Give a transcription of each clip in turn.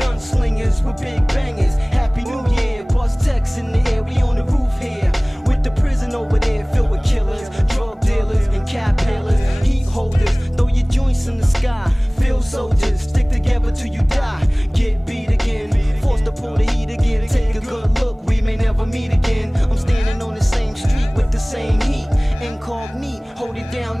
gunslingers with big bangers. Happy New Year, bust text in the air, we on the roof here. With the prison over there filled with killers, drug dealers, and cap peelers, heat holders. Throw your joints in the sky, Feild soldiers, stick together till you die. Get beat again, forced to pull the heat again. Take a good look, we may never meet again. I'm standing on the same street with the same heat. Incognito, hold it down,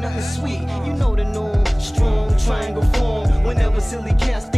nothing sweet. You know the norm, strong triangle form. Whenever silly cats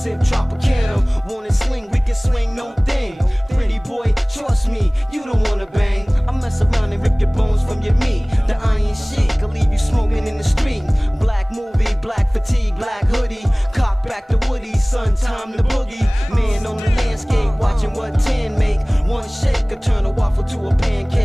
sip Tropicana. Wanna sling, we can swing, no thing. Pretty boy, trust me, you don't wanna bang. I mess around and rip your bones from your meat. The iron sheet can leave you smoking in the street. Black movie, black fatigue, black hoodie. Cock back the Woody, son, time to boogie. Man on the landscape, watching what 10 make. One shake could turn a waffle to a pancake.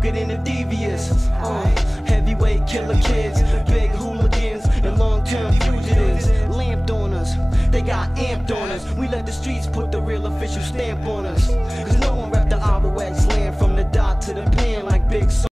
Crooked and the devious. Uh, heavyweight killer kids, big hooligans, and long term fugitives. Lamped on us, they got amped on us. We let the streets put the real official stamp on us. Cause no one rep